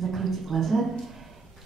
закройте глаза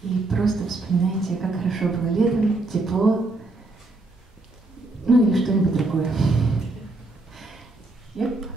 и просто вспоминайте, как хорошо было летом, тепло, ну или что-нибудь другое. Yep.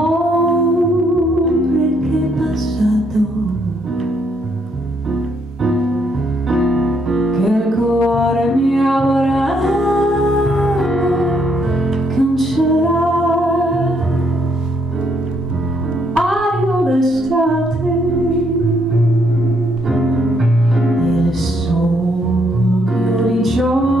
yo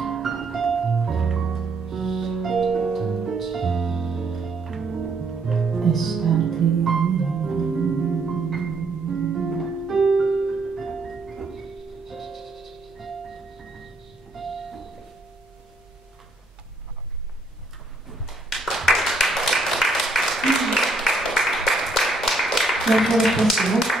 情報として